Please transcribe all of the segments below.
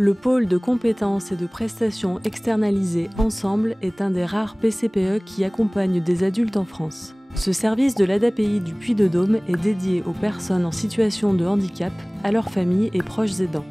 Le pôle de compétences et de prestations externalisées ensemble est un des rares PCPE qui accompagne des adultes en France. Ce service de l'ADAPI du Puy-de-Dôme est dédié aux personnes en situation de handicap, à leurs familles et proches aidants.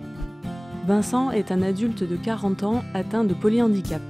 Vincent est un adulte de 40 ans atteint de polyhandicap.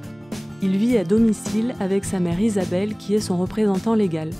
Il vit à domicile avec sa mère Isabelle qui est son représentant légal.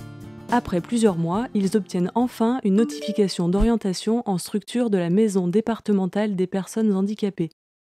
Après plusieurs mois, ils obtiennent enfin une notification d'orientation en structure de la Maison départementale des personnes handicapées,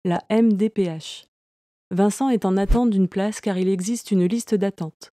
la MDPH. Vincent est en attente d'une place car il existe une liste d'attente.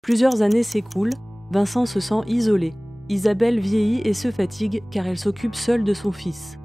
Plusieurs années s'écoulent, Vincent se sent isolé. Isabelle vieillit et se fatigue car elle s'occupe seule de son fils.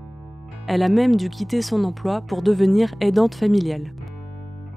Elle a même dû quitter son emploi pour devenir aidante familiale.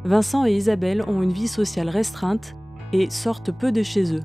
Vincent et Isabelle ont une vie sociale restreinte et sortent peu de chez eux.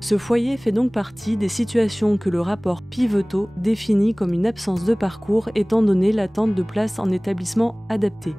Ce foyer fait donc partie des situations que le rapport Pivoto définit comme une absence de parcours étant donné l'attente de place en établissement adapté.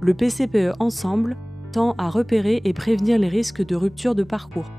Le PCPE Ensemble tend à repérer et prévenir les risques de rupture de parcours.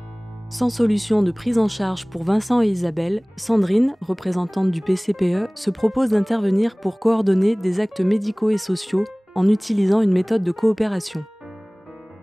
Sans solution de prise en charge pour Vincent et Isabelle, Sandrine, représentante du PCPE, se propose d'intervenir pour coordonner des actes médicaux et sociaux en utilisant une méthode de coopération.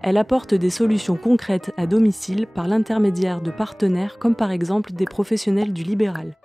Elle apporte des solutions concrètes à domicile par l'intermédiaire de partenaires comme par exemple des professionnels du libéral.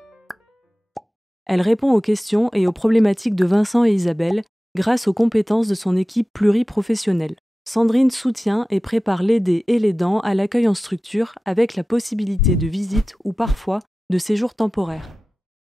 Elle répond aux questions et aux problématiques de Vincent et Isabelle grâce aux compétences de son équipe pluriprofessionnelle. Sandrine soutient et prépare l'aider et l'aidant à l'accueil en structure avec la possibilité de visite ou parfois de séjour temporaire.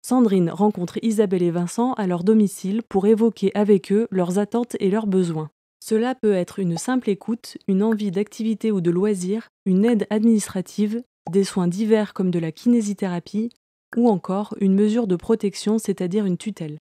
Sandrine rencontre Isabelle et Vincent à leur domicile pour évoquer avec eux leurs attentes et leurs besoins. Cela peut être une simple écoute, une envie d'activité ou de loisir, une aide administrative, des soins divers comme de la kinésithérapie, ou encore une mesure de protection, c'est-à-dire une tutelle.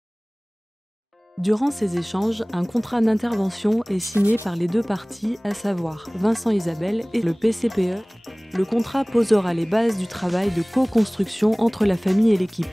Durant ces échanges, un contrat d'intervention est signé par les deux parties, à savoir Vincent Isabelle et le PCPE. Le contrat posera les bases du travail de co-construction entre la famille et l'équipe.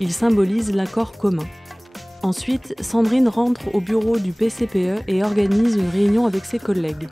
Il symbolise l'accord commun. Ensuite, Sandrine rentre au bureau du PCPE et organise une réunion avec ses collègues.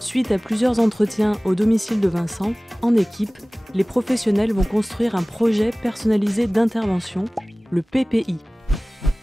Suite à plusieurs entretiens au domicile de Vincent, en équipe, les professionnels vont construire un projet personnalisé d'intervention, le PPI.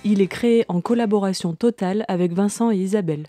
Il est créé en collaboration totale avec Vincent et Isabelle.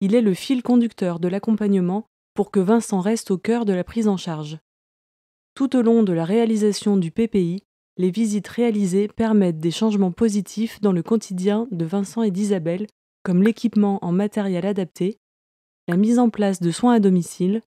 Il est le fil conducteur de l'accompagnement pour que Vincent reste au cœur de la prise en charge. Tout au long de la réalisation du PPI, les visites réalisées permettent des changements positifs dans le quotidien de Vincent et d'Isabelle, comme l'équipement en matériel adapté, la mise en place de soins à domicile,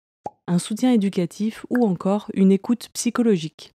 un soutien éducatif ou encore une écoute psychologique.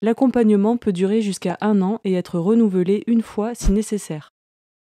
L'accompagnement peut durer jusqu'à un an et être renouvelé une fois si nécessaire.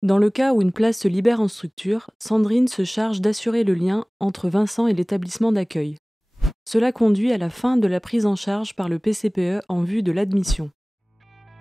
Dans le cas où une place se libère en structure, Sandrine se charge d'assurer le lien entre Vincent et l'établissement d'accueil. Cela conduit à la fin de la prise en charge par le PCPE en vue de l'admission.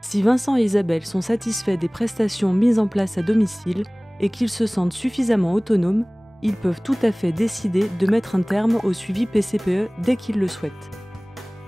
Si Vincent et Isabelle sont satisfaits des prestations mises en place à domicile et qu'ils se sentent suffisamment autonomes, ils peuvent tout à fait décider de mettre un terme au suivi PCPE dès qu'ils le souhaitent.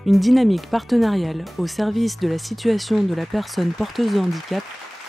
Une dynamique partenariale au service de la situation de la personne porteuse de handicap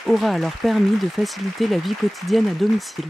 aura alors permis de faciliter la vie quotidienne à domicile.